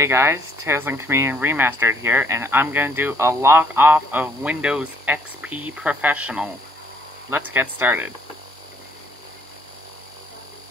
Hey guys, Tales and Comedian Remastered here, and I'm gonna do a log off of Windows XP Professional. Let's get started.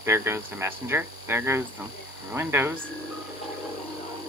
There goes the messenger, there goes the Windows.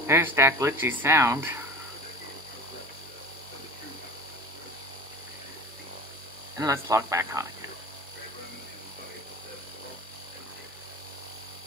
There's that glitchy sound. And let's log back on again.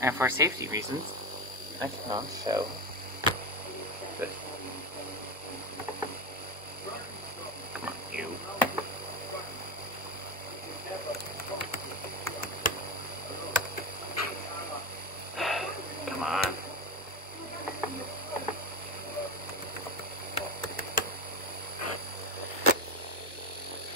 And for safety reasons, I can show